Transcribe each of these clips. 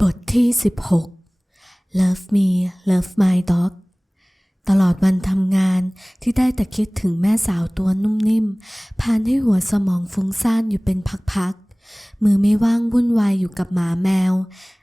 บทที่ 16 Love me love my dog ตลอดวันทำงานที่ได้แต่คิดถึงแม่สาวตัวนุ่มนิ่มพานให้หัวสมองฟุ้งซ่านอยู่เป็นพักๆ มือไม่ว่างวุ่นวายอยู่กับหมาแมว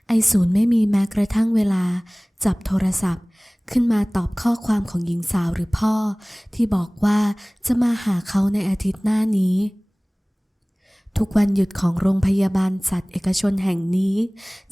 ไอศูนย์ไม่มีแม้กระทั่งเวลา จับโทรศัพท์ ขึ้นมาตอบข้อความของหญิงสาวหรือพ่อ ที่บอกว่าจะมาหาเขาในอาทิตย์หน้านี้ ทุกวันหยุดของโรงพยาบาลสัตว์เอกชนแห่งนี้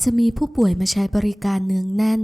จะมีผู้ป่วยมาใช้บริการเนืองแน่น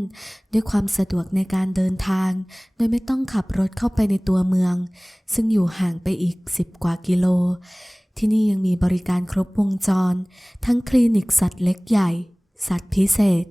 ด้วยความสะดวกในการเดินทาง โดยไม่ต้องขับรถเข้าไปในตัวเมือง ซึ่งอยู่ห่างไปอีก 10 กว่ากิโล ที่นี่ยังมีบริการครบวงจร ทั้งคลินิกสัตว์เล็กใหญ่ สัตว์พิเศษ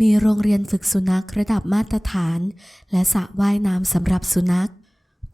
มีโรงเรียนฝึกสุนัขระดับมาตรฐาน และสระว่ายน้ำสำหรับสุนัข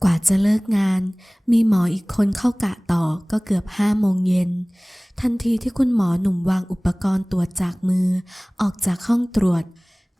กว่าจะเลิกงาน มีหมออีกคนเข้ากะต่อก็เกือบห้าโมงเย็น ทันทีที่คุณหมอหนุ่มวางอุปกรณ์ตรวจจากมือ ออกจากห้องตรวจ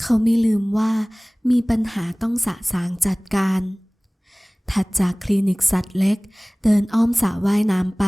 เขาไม่ลืมว่ามีปัญหาต้องสะสางจัดการ ถัดจากคลินิกสัตว์เล็ก เดินอ้อมสระว่ายน้ำไป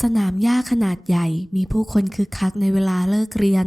สนามหญ้าขนาดใหญ่ มีผู้คนคึกคักในเวลาเลิกเรียน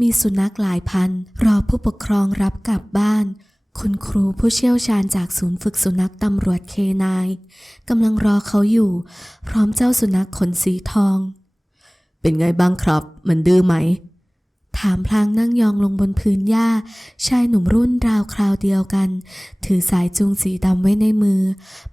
มีสุนัขหลายพันรอผู้ปกครองรับกลับบ้าน คุณครูผู้เชี่ยวชาญจากศูนย์ฝึกสุนัขตำรวจเคนายกำลังรอเขาอยู่ พร้อมเจ้าสุนัขขนสีทอง เป็นไงบ้างครับ มันดื้อไหม ถามพลางนั่งยองลงบนพื้นหญ้า ชายหนุ่มรุ่นราวคราวเดียวกัน ถือสายจูงสีดำไว้ในมือ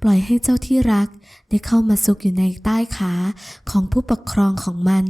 ปล่อยให้เจ้าที่รัก ได้เข้ามาซุกอยู่ในใต้ขาของผู้ปกครองของมัน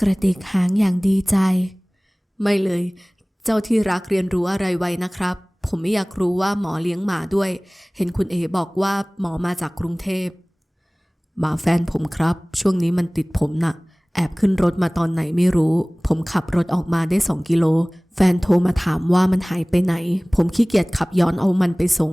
กระดิกหางอย่างดีใจ ไม่เลย เจ้าที่รักเรียนรู้อะไรไว้นะครับ ผมไม่อยากรู้ว่าหมอเลี้ยงหมาด้วย เห็นคุณเอบอกว่าหมอมาจากกรุงเทพหมาแฟนผมครับ ช่วงนี้มันติดผมน่ะ แอบขึ้นรถมาตอนไหนไม่รู้ ผมขับรถออกมาได้สองกิโล แฟนโทรมาถามว่ามันหายไปไหน ผมขี้เกียจขับย้อนเอามันไปส่ง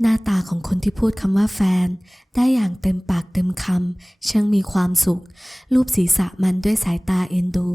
หน้าตาของคนที่พูดคำว่าแฟน ได้อย่างเต็มปากเต็มคำช่างมีความสุข รูปศีรษะมันด้วยสายตาเอ็นดู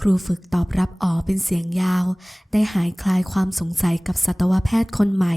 ครูฝึกตอบรับอ๋อเป็นเสียงยาว ได้หายคลายความสงสัยกับสัตวแพทย์คนใหม่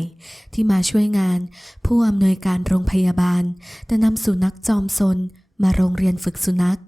ที่มาช่วยงาน ผู้อำนวยการโรงพยาบาล แต่นำสุนัขจอมซนมาโรงเรียนฝึกสุนัข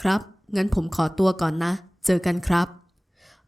ครับ งั้นผมขอตัวก่อนนะ เจอกันครับ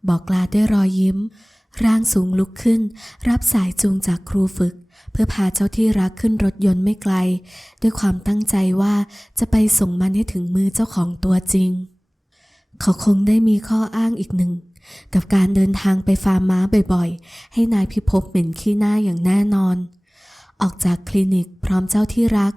บอกลาด้วยรอยยิ้ม ร่างสูงลุกขึ้น รับสายจูงจากครูฝึก เพื่อพาเจ้าที่รักขึ้นรถยนต์ไม่ไกล ด้วยความตั้งใจว่าจะไปส่งมันให้ถึงมือเจ้าของตัวจริง เขาคงได้มีข้ออ้างอีกหนึ่ง กับการเดินทางไปฟาร์มม้าบ่อยๆ ให้นายพิภพเหม็นขี้หน้าอย่างแน่นอน ออกจากคลินิกพร้อมเจ้าที่รัก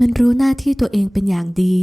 มันรู้หน้าที่ตัวเองเป็นอย่างดี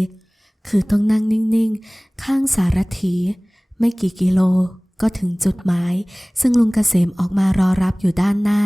คือต้องนั่งนิ่งๆ ข้างสารถี ไม่กี่กิโลก็ถึงจุดหมาย ซึ่งลุงเกษมออกมารอรับอยู่ด้านหน้า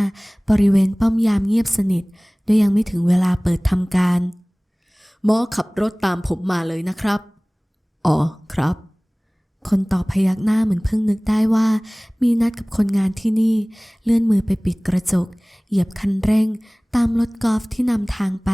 บริเวณป้อมยามเงียบสนิทโดยยังไม่ถึงเวลาเปิดทำการ หมอขับรถตามผมมาเลยนะครับ อ๋อครับ คนตอบพยักหน้าเหมือนเพิ่งนึกได้ว่า มีนัดกับคนงานที่นี่ เลื่อนมือไปปิดกระจก เหยียบคันเร่ง ตามรถกอล์ฟที่นำทางไป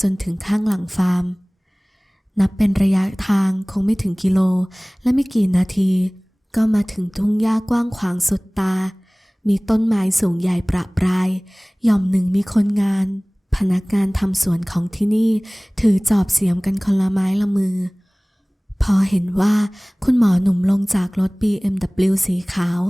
จนถึงข้างหลังฟาร์ม นับเป็นระยะทางคงไม่ถึงกิโล และไม่กี่นาที ก็มาถึงทุ่งหญ้ากว้างขวางสุดตา มีต้นไม้สูงใหญ่ประปรายหย่อมหนึ่งมีคนงาน พนักงานทำสวนของที่นี่ ถือจอบเสียมกันคนละไม้ละมือ พอเห็นว่าคุณหมอหนุ่มลงจากรถ BMW สีขาว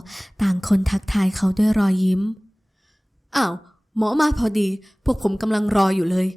ต่างคนทักทายเขาด้วยรอยยิ้ม อ้าว หมอมาพอดี พวกผมกำลังรออยู่เลย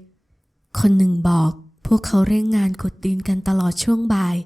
คนหนึ่งบอก พวกเขาเร่งงานขุดดินกันตลอดช่วงบ่าย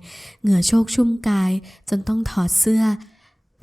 เหงื่อโชกชุ่มกาย จนต้องถอดเสื้อ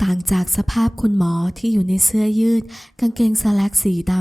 ต่างจากสภาพคุณหมอที่อยู่ในเสื้อยืด กางเกงสแลกสีด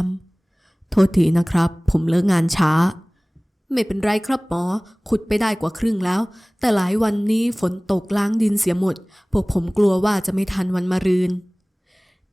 ำโทษทีนะครับ ผมเลิกงานช้า ไม่เป็นไรครับหมอ ขุดไปได้กว่าครึ่งแล้ว แต่หลายวันนี้ฝนตกล้างดินเสียหมด พวกผมกลัวว่าจะไม่ทันวันมารืน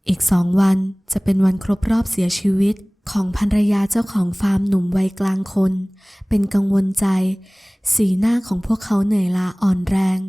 อีกสองวันจะเป็นวันครบรอบเสียชีวิตของภรรยาเจ้าของฟาร์มหนุ่มวัยกลางคน เป็นกังวลใจ สีหน้าของพวกเขาเหนื่อยล้าอ่อนแรง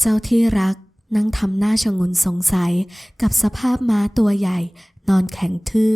เจ้าที่รักนั่งทำหน้าชงนสงสัยกับสภาพม้าตัวใหญ่ นอนแข็งทื่อ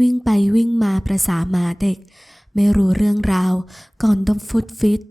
วิ่งไปวิ่งมาประสาหมาเด็ก ไม่รู้เรื่องราว ก่อนดมฟุตฟิต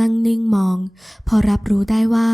นั่งนิ่งมอง พอรับรู้ได้ว่า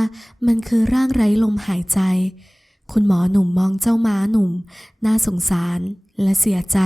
มันคือร่างไร้ลมหายใจ คุณหมอหนุ่มมองเจ้าม้าหนุ่ม น่าสงสารและเสียใจ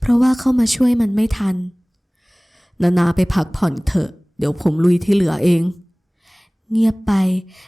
เพราะว่าเข้ามาช่วยมันไม่ทัน นานาไปพักผ่อนเถอะ เดี๋ยวผมลุยที่เหลือเอง เงียบไป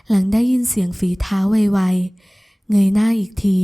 หลังได้ยินเสียงฝีเท้าไวๆ เงยหน้าอีกที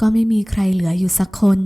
ก็ไม่มีใครเหลืออยู่สักคน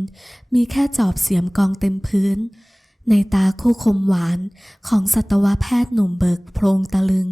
มีแค่จอบเสียมกองเต็มพื้น ในตาคู่คมหวานของสัตวแพทย์หนุ่มเบิกโพรงตะลึง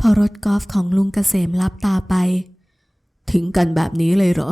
พอรถกอล์ฟของลุงเกษมลับตาไป ถึงกันแบบนี้เลยเหรอ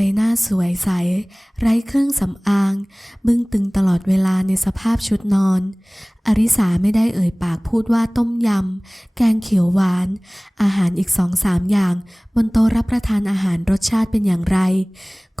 ใบหน้าสวยใส ไร้เครื่องสำอาง บึ้งตึงตลอดเวลาในสภาพชุดนอน อริสาไม่ได้เอ่ยปากพูดว่าต้มยำ แกงเขียวหวาน อาหารอีกสองสามอย่าง บนโต๊ะรับประทานอาหารรสชาติเป็นอย่างไร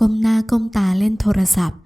ก้มหน้าก้มตาเล่นโทรศัพท์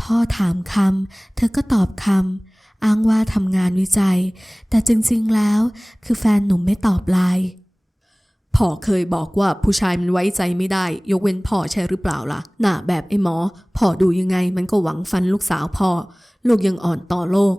พ่อถามคำ เธอก็ตอบคำอ้างว่าทำงานวิจัย แต่จริงๆแล้วคือแฟนหนุ่มไม่ตอบไลน์ พ่อเคยบอกว่าผู้ชายมันไว้ใจไม่ได้ ยกเว้นพ่อใช่หรือเปล่าล่ะ หน้าแบบไอ้หมอ พ่อดูยังไงมันก็หวังฟันลูกสาวพ่อ ลูกยังอ่อนต่อโลก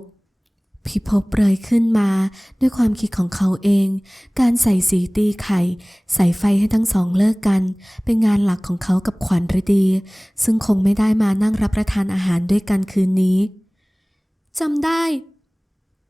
พี่พบเปรยขึ้นมา ด้วยความคิดของเขาเอง การใส่สีตีไข่ ใส่ไฟให้ทั้งสองเลิกกัน เป็นงานหลักของเขากับขวัญฤดี ซึ่งคงไม่ได้มานั่งรับประทานอาหารด้วยกันคืนนี้จำได้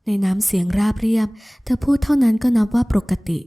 ในน้ำเสียงราบเรียบ เธอพูดเท่านั้นก็นับว่าปกติ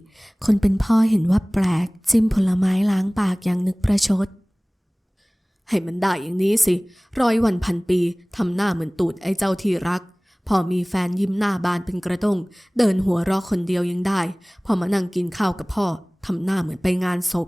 คนเป็นพ่อเห็นว่าแปลก จิ้มผลไม้ล้างปากอย่างนึกประชด ให้มันได้อย่างนี้สิ ร้อยวันพันปีทำหน้าเหมือนตูดไอ้เจ้าที่รัก พอมีแฟนยิ้มหน้าบานเป็นกระด้งเดินหัวรอคนเดียวยังได้ พอมานั่งกินข้าวกับพ่อทำหน้าเหมือนไปงานศพ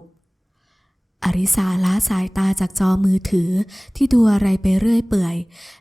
อริสาละสายตาจากจอมือถือที่ดูอะไรไปเรื่อยเปื่อย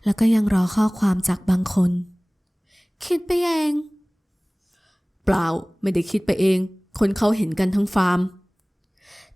แล้วก็ยังรอข้อความจากบางคน คิดไปเอง เปล่าไม่ได้คิดไปเอง คนเขาเห็นกันทั้งฟาร์ม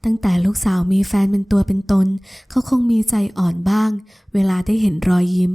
ตั้งแต่ลูกสาวมีแฟนเป็นตัวเป็นตน เขาคงมีใจอ่อนบ้าง เวลาได้เห็นรอยยิ้ม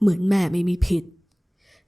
เหมือนแม่ไม่มีผิด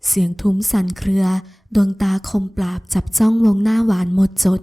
เสียงทุ้มสั่นเครือ ดวงตาคมปราบจับจ้องวงหน้าหวานหมดจด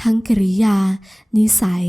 ทั้งกริยา นิสัย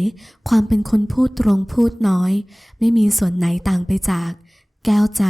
ความเป็นคนพูดตรงพูดน้อย ไม่มีส่วนไหนต่างไปจาก แก้วใจ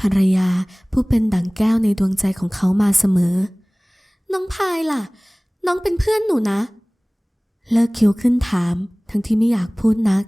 ภรรยาผู้เป็นดั่งแก้วในดวงใจของเขามาเสมอ น้องพายล่ะ น้องเป็นเพื่อนหนูนะ เลิกคิ้วขึ้นถาม ทั้งที่ไม่อยากพูดนัก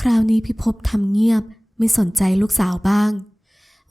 คราวนี้พี่พทำเงียบ ไม่สนใจลูกสาวบ้าง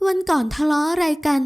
วันก่อนทะเลาะอะไรกัน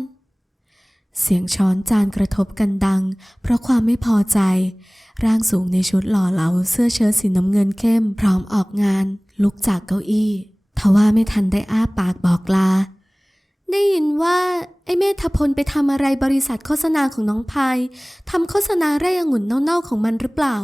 เสียงช้อนจานกระทบกันดัง เพราะความไม่พอใจ ร่างสูงในชุดหล่อเหลาเสื้อเชิ้ตสีน้ำเงินเข้ม พร้อมออกงาน ลุกจากเก้าอี้ทว่าไม่ทันได้อ้าปากบอกลา ได้ยินว่า ไอ้เมธพลไปทำอะไรบริษัทโฆษณาของน้องพายทำโฆษณาไร่องุ่นเน่าๆของมันหรือเปล่า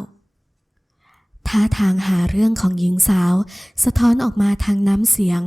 ท่าทางหาเรื่องของหญิงสาว สะท้อนออกมาทางน้ำเสียง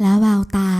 และแววตา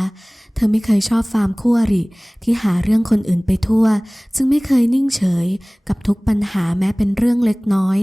เธอไม่เคยชอบฟาร์มคู่อริ ที่หาเรื่องคนอื่นไปทั่ว จึงไม่เคยนิ่งเฉยกับทุกปัญหาแม้เป็นเรื่องเล็กน้อย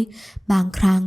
บางครั้ง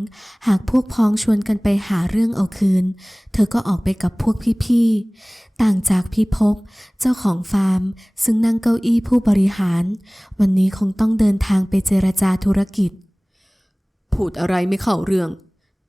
หากพวกพ้องชวนกันไปหาเรื่องเอาคืน เธอก็ออกไปกับพวกพี่ๆ ต่างจากพี่พบ เจ้าของฟาร์ม ซึ่งนั่งเก้าอี้ผู้บริหาร วันนี้คงต้องเดินทางไปเจรจาธุรกิจ พูดอะไรไม่เข้าเรื่อง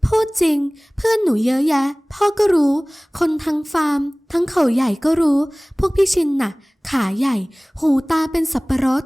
พูดจริง เพื่อนหนูเยอะแยะ พ่อก็รู้ คนทั้งฟาร์ม ทั้งเขาใหญ่ก็รู้ พวกพี่ชินน่ะ ขาใหญ่ หูตาเป็นสับปะรด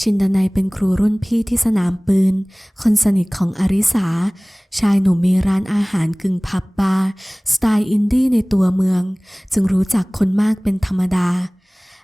ชินดนัยเป็นครูรุ่นพี่ที่สนามปืน คนสนิทของอริสา ชายหนุ่มมีร้านอาหารกึ่งผับบาร์สไตล์อินดี้ในตัวเมือง จึงรู้จักคนมากเป็นธรรมดา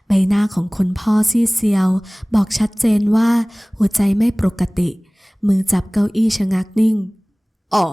ใบหน้าของคนพ่อซีเซียว บอกชัดเจนว่า หัวใจไม่ปกติ มือจับเก้าอี้ชะงักนิ่ง อ๋อ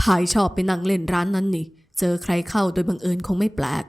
พายชอบไปนั่งเล่นร้านนั้นนี่ เจอใครเข้าโดยบังเอิญคงไม่แปลก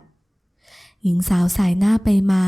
หญิงสาวสายหน้าไปมา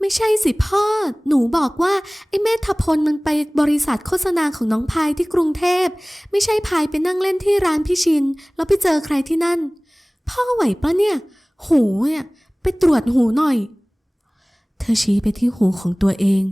ไม่ใช่สิพ่อ หนูบอกว่า ไอ้เมธพลมันไปบริษัทโฆษณาของน้องพายที่กรุงเทพ ไม่ใช่พายไปนั่งเล่นที่ร้านพี่ชิน แล้วไปเจอใครที่นั่น พ่อไหวปะเนี่ย หูเนี่ยไปตรวจหูหน่อยเธอชี้ไปที่หูของตัวเอง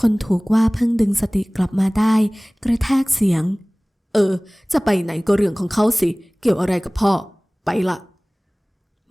คนถูกว่าเพิ่งดึงสติกลับมาได้ กระแทกเสียง เออ จะไปไหนก็เรื่องของเขาสิ เกี่ยวอะไรกับพ่อ ไปละ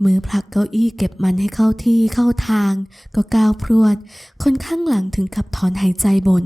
มือผลักเก้าอี้เก็บมันให้เข้าที่เข้าทาง ก็ก้าวพรวด คนข้างหลังถึงกับถอนหายใจบน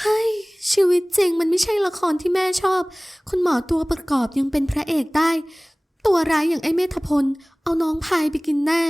เฮ้ยชีวิตจริงมันไม่ใช่ละครที่แม่ชอบ คุณหมอตัวประกอบยังเป็นพระเอกได้ ตัวร้ายอย่างไอ้เมธพล เอาน้องพายไปกินแน่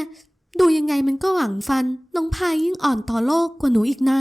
ดูยังไงมันก็หวังฟัน น้องพายยิ่งอ่อนต่อโลกกว่าหนูอีกนะ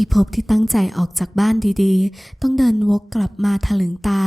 พี่พบที่ตั้งใจออกจากบ้านดีๆ ต้องเดินวกกลับมาถลึงตา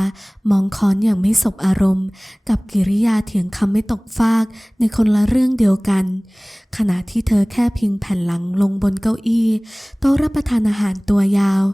มองค้อนอย่างไม่สบอารมณ์ กับกิริยาเถียงคำไม่ตกฟากในคนละเรื่องเดียวกัน ขณะที่เธอแค่พิงแผ่นหลังลงบนเก้าอี้โต๊ะรับประทานอาหารตัวยาว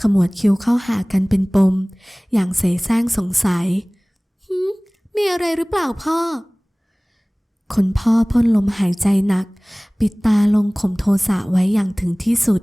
ขมวดคิ้วเข้าหากันเป็นปม อย่างเสแสร้งสงสัยมมีอะไรหรือเปล่าพ่อคนพ่อพ่นลมหายใจหนัก ปิดตาลงข่มโทสะไว้อย่างถึงที่สุด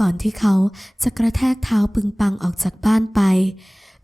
ก่อนที่เขาจะกระแทกเท้าปึงปังออกจากบ้านไป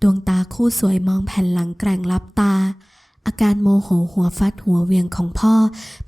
ดวงตาคู่สวยมองแผ่นหลังแกร่งลับตา อาการโมโหหัวฟัดหัวเวียงของพ่อ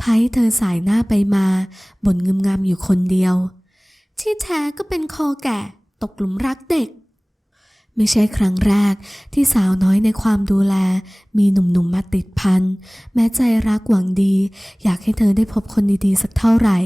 พาให้เธอสายหน้าไปมาบ่นงึมงามอยู่คนเดียว ที่แท้ก็เป็นคอแก่ ตกหลุมรักเด็ก ไม่ใช่ครั้งแรกที่สาวน้อยในความดูแล มีหนุ่มๆมาติดพัน แม้ใจรักหวังดี อยากให้เธอได้พบคนดีๆ สักเท่าไหร่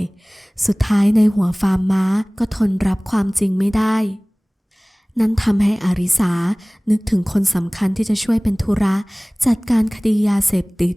สุดท้ายในหัวฟาร์มม้าก็ทนรับความจริงไม่ได้ นั่นทำให้อาริสานึกถึงคนสำคัญที่จะช่วยเป็นธุระ จัดการคดียาเสพติด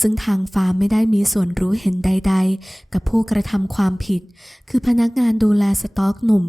ซึ่งทางฟาร์มไม่ได้มีส่วนรู้เห็นใด ๆ กับผู้กระทำความผิด คือพนักงานดูแลสต็อกหนุ่ม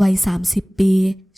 วัย 30 ปี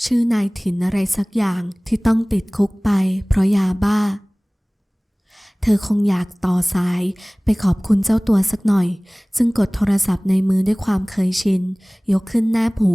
ชื่อนายถิ่นอะไรสักอย่างที่ต้องติดคุกไป เพราะยาบ้าเธอคงอยากต่อสายไปขอบคุณเจ้าตัวสักหน่อยจึงกดโทรศัพท์ในมือด้วยความเคยชิน ยกขึ้นแนบหู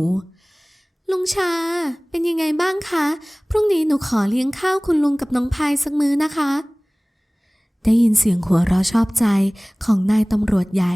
ลุงชา เป็นยังไงบ้างคะ พรุ่งนี้หนูขอเลี้ยงข้าวคุณลุงกับน้องพายสักมื้อนะคะ ได้ยินเสียงหัวเราะชอบใจของนายตำรวจใหญ่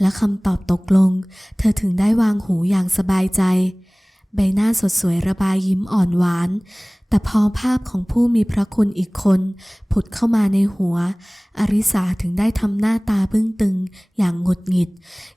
และคำตอบตกลง เธอถึงได้วางหูอย่างสบายใจ ใบหน้าสดสวยระบายยิ้มอ่อนหวาน แต่พอภาพของผู้มีพระคุณอีกคน ผุดเข้ามาในหัว อริสาถึงได้ทำหน้าตาบึ้งตึง อย่างหงุดหงิด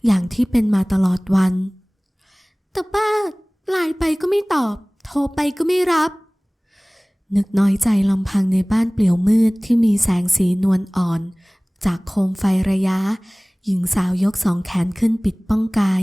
อย่างที่เป็นมาตลอดวัน แต่ป้า ไลน์ไปก็ไม่ตอบ โทรไปก็ไม่รับ นึกน้อยใจลำพังในบ้านเปลี่ยวมืดที่มีแสงสีนวลอ่อน จากโคมไฟระยะ หญิงสาวยกสองแขนขึ้นปิดป้องกาย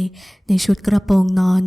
ในชุดกระโปรงนอน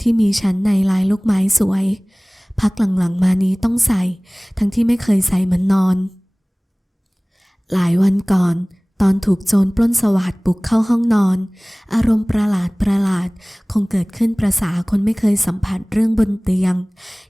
ที่มีชั้นในลายลูกไม้สวย พักหลังๆมานี้ต้องใส่ ทั้งที่ไม่เคยใส่มันนอน หลายวันก่อน ตอนถูกโจรปล้นสวัสดบุกเข้าห้องนอน อารมณ์ประหลาดประหลาด คงเกิดขึ้นประษาคนไม่เคยสัมผัสเรื่องบนเตียง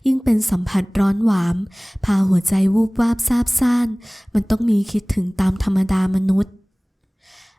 ยิ่งเป็นสัมผัสร้อนหวาม พาหัวใจวูบวาบซาบซ่าน มันต้องมีคิดถึงตามธรรมดามนุษย์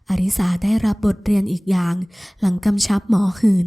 อริสาได้รับบทเรียนอีกอย่าง หลังกำชับหมอหืน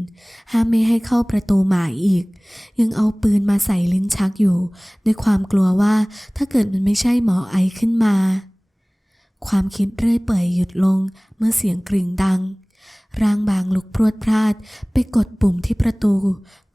ห้ามไม่ให้เข้าประตูหมายอีก ยังเอาปืนมาใส่ลิ้นชักอยู่ ด้วยความกลัวว่าถ้าเกิดมันไม่ใช่หมอไอขึ้นมา ความคิดเรื่อยเปื่อยหยุดลงเมื่อเสียงกริ่งดัง ร่างบางลุกพรวดพลาดไปกดปุ่มที่ประตู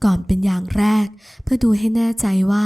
ก่อนเป็นอย่างแรก เพื่อดูให้แน่ใจว่า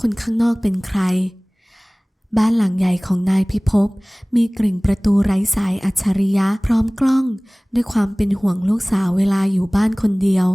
คนข้างนอกเป็นใคร บ้านหลังใหญ่ของนายพิภพมีกริ่งประตูไร้สายอัจฉริยะพร้อมกล้อง ด้วยความเป็นห่วงลูกสาวเวลาอยู่บ้านคนเดียว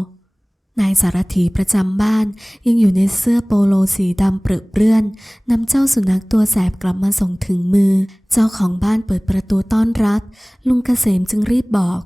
นายสารถีประจำบ้าน ยังอยู่ในเสื้อโปโลสีดำเปรอะเปื้อนนำเจ้าสุนัขตัวแสบกลับมาส่งถึงมือ เจ้าของบ้านเปิดประตูต้อนรับ ลุงเกษมจึงรีบบอก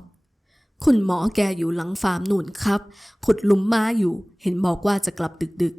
คุณหมอแกอยู่หลังฟาร์มนู่นครับ ขุดหลุมม้าอยู่ เห็นบอกว่าจะกลับดึก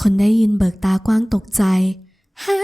คนได้ยินเบิกตากว้างตกใจฮะ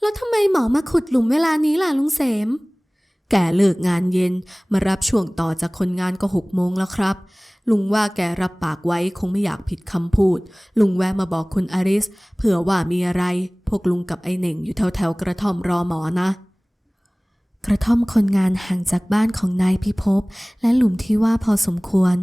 แล้วทำไมหมอมาขุดหลุมเวลานี้ล่ะลุงเสมๆแกเลิกงานเย็นมารับช่วงต่อจากคนงานก็หกโมงแล้วครับ ลุงว่าแกรับปากไว้คงไม่อยากผิดคำพูด ลุงแวะมาบอกคุณอาริส เผื่อว่ามีอะไร พวกลุงกับไอเหน่งอยู่แถวแถวกระท่อมรอหมอนะ กระท่อมคนงานห่างจากบ้านของนายพิภพและหลุมที่ว่าพอสมควร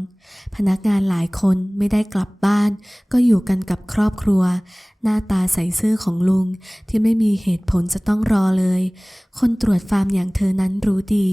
พนักงานหลายคนไม่ได้กลับบ้าน ก็อยู่กันกับครอบครัว หน้าตาใสซื่อของลุงที่ไม่มีเหตุผลจะต้องรอเลย คนตรวจฟาร์มอย่างเธอนั้นรู้ดี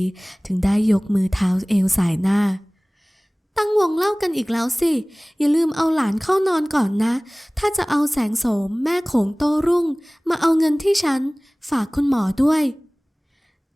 ถึงได้ยกมือเท้าเอวสายหน้า ตั้งวงเล่ากันอีกแล้วสิ อย่าลืมเอาหลานเข้านอนก่อนนะ ถ้าจะเอาแสงโสมแม่โขงโตรุ่ง มาเอาเงินที่ฉัน ฝากคุณหมอด้วย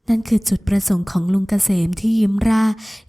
นั่นคือจุดประสงค์ของลุงเกษมที่ยิ้มร่า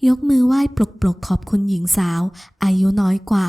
ยกมือไหว้ปลุกปลกขอบคุณหญิงสาว อายุน้อยกว่า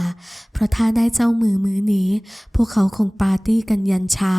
เพราะถ้าได้เจ้ามือมือนี้ พวกเขาคงปาร์ตี้กันยันเช้า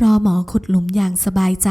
รอหมอขุดหลุมอย่างสบายใจ